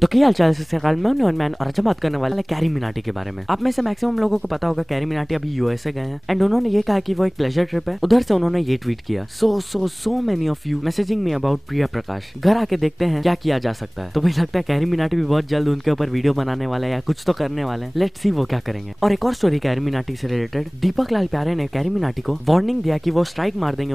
तो क्या हाल चाल से मैं हूँ मैन? और आज बात करने वाला है कैरी मिनाटी के बारे में। आप में से मैक्सिमम लोगों को पता होगा कैरी मिनाटी अभी यूएसए गए हैं। एंड उन्होंने ये कहा कि वो एक प्लेजर ट्रिप है। उधर से उन्होंने ये ट्वीट किया। So so so many of you messaging me about Priya Prakash घर आके देखते हैं क्या किया जा सकता है। तो भाई लगता है कैरी मिनाटी भी बहुत जल्द उनके ऊपर वीडियो बनाने वाला है या कुछ तो करने वाले हैं। लेट सी वो क्या करेंगे। और एक और स्टोरी कैरी मिनाटी से रिलेटेड दीपक लाल प्यारे ने कैरी मिनाटी को वार्निंग दिया कि वो स्ट्राइक मार देंगे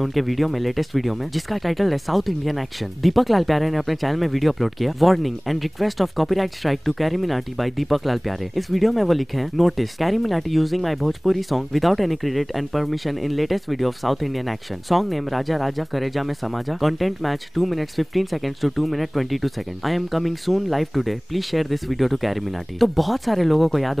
उनके वीडियो में लेटेस्ट वीडियो में, जिसका टाइटल है South Indian action Deepak Lal Pyare ने अपने चैनल में वीडियो अपलोड किया। Warning and request of copyright strike like to Carry Minati by Deepak Lal Pyare इस वीडियो में वो लिखे हैं notice Carry Minati using my Bhojpuri song without any credit and permission in latest video of South Indian action song name Raja Raja Kareja Mein Samaja content match two minute fifteen seconds to two minute twenty two second I am coming soon live today please share this video to Carry Minati तो बहुत सारे लोगों को याद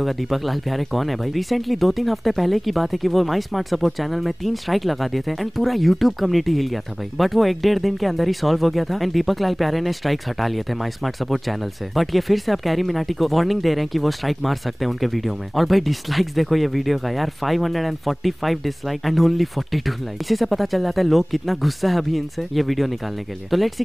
होगा दीपक लाल प्यारे कौन है भाई? रिसेंटली दो तीन हफ़्ते पहले की बात है कि वो माई स्मार्ट सपोर्ट चैनल में तीन स्ट्राइक लगा दिए थे एंड पूरा यूट्यूब कम्युनिटी हिल गया था भाई। बट वो एक डेढ़ दिन के अंदर ही सॉल्व हो गया था एंड दीपक लाल प्यारे ने स्ट्राइक्स हटा लिए थे माई स्मार्ट सपोर्ट चैनल से। बट ये फिर से आप कैरी मिनाटी को वार्निंग दे रहे हैं कि वो स्ट्राइक मार सकते हैं उनके वीडियो में। और भाई डिसलाइक्स देखो ये वीडियो का यार 545 डिसलाइक एंड ओनली 42 लाइक इसी से पता चल जाता है लोग कितना गुस्सा है अभी इनसे ये वीडियो निकालने के लिए। तो लेट्स सी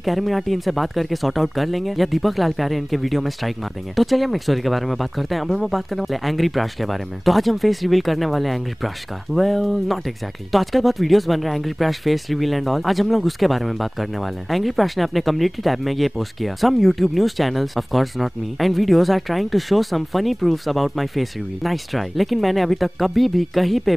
कैरी मिनाटी इनसे बात करके सॉर्ट आउट कर लेंगे या दीपक लाल प्यारे इनके वीडियो में स्ट्राइक मार देंगे। तो चलिए हम नेक्स्ट स्टोरी के बारे में बात करते हैं। अब हम बात करने वाले एंग्री प्राश के बारे में। तो आज हम फेस रिवील करने वाले एंग्री प्राश का। वेल नॉट एक्जैक्टली तो आजकल बहुत वीडियोस बन रहे हैं angry Prash face reveal and all आज हम लोग उसके बारे में बात करने वाले हैं। एंग्री प्राश ने अपने कम्युनिटी टैब में ये पोस्ट किया। Some YouTube news channels of course not me and videos are trying to show some funny proofs about my face reveal nice try लेकिन मैंने अभी तक कभी भी कहीं पे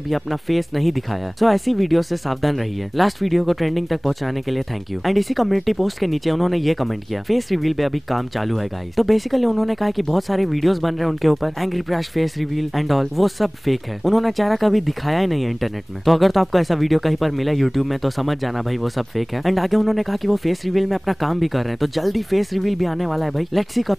भी अपना फेस नहीं दिखाया सो so, ऐसी वीडियो से सावधान रहिए लास्ट वीडियो को ट्रेंडिंग तक पहुँचाने के लिए थैंक यू एंड इसी कम्युनिटी पोस्ट के नीचे उन्होंने ये कमेंट किया फेस रिवील पे अभी काम चालू है गाइस तो बेसिकली उन्होंने कहा कि बहुत सारे वीडियोस बन रहे हैं उनके ऊपर angry Prash face reveal and all वो सब फेक है उन्होंने चेहरा कभी दिखाया ही नहीं है इंटरनेट में तो अगर तो आपको ऐसा वीडियो कहीं पर मिला यूट्यूब में तो समझ जाना भाई वो सब फेक है एंड आगे उन्होंने कहा कि वो फेस रिवील में अपना काम भी कर रहे हैं तो जल्दी फेस रिवील भी आने वाला है भाई लेट्स सी कब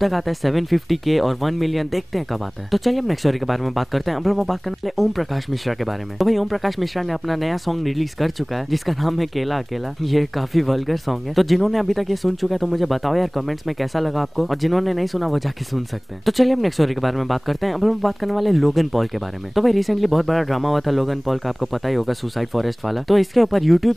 तक आता है? सेवन के और वन मिलियन देखते हैं कब आता है। तो चलिए हम नेक्स्ट स्टोरी के बारे में बात करते हैं। अब हम बात करने वाले ओम प्रकाश मिश्रा के बारे में। तो भाई ओम प्रकाश मिश्रा ने अपना नया सॉन्ग रिलीज़ कर चुका है, जिसका नाम है केला अकेला। ये काफ़ी वल्गर सॉन्ग है। तो जिन्होंने अभी तक ये सुन चुका है तो मुझे बताओ यार कमेंट्स में कैसा लगा आपको? और जिन्होंने नहीं सुना, वो जाके सुन सकते हैं। तो चलिए हम नेक्स्ट स्टोरी के बारे में बात करते हैं। अब हम बात करने वाले लोगन पॉल के बारे में। तो भाई रिसेंटली बहुत बड़ा ड्रामा हुआ था लोगन पॉल का, आपको पता ही होगा सुसाइड फॉरेस्ट वाला। तो इसके ऊपर यूट्यूब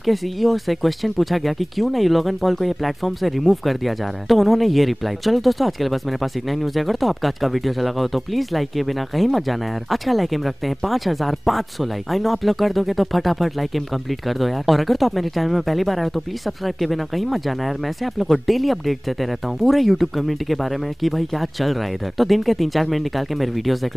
के सीईओ से क्वेश्चन पूछा गया कि क्यों नहीं लोगन पॉल को ये प्लेटफॉर्म से रिमूव कर दिया जा रहा है। तो उन्होंने ये रिप्लाई चलो दोस्तों, आज के लिए बस मेरे पास इतना न्यूज़ है। अगर तो आपका आज का वीडियो चला हो तो प्लीज़ लाइक के बिना कहीं मत जाना यार। आज का लाइक एम रखते हैं पाँच हज़ार पाँच सौ लाइक आई नो आप लोग कर दोगे तो फटाफट लाइक एम कंप्लीट कर दो यार। और अगर तो आप मेरे चैनल में पहली बार आए तो प्लीज़ सब्सक्राइब के बिना कहीं मत जाना यार। मैं आप लोग को डेली अपडेट देते रहता हूँ। पूरे यूट्यूब कम्युनिटी के बारे में की भाई क्या चल रहा है इधर। तो दिन के तीन चार मिनट निकाल के मेरे वीडियो देख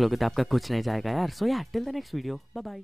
लोगे तो आपका कुछ नहीं जाएगा यार। सो यार till the next video bye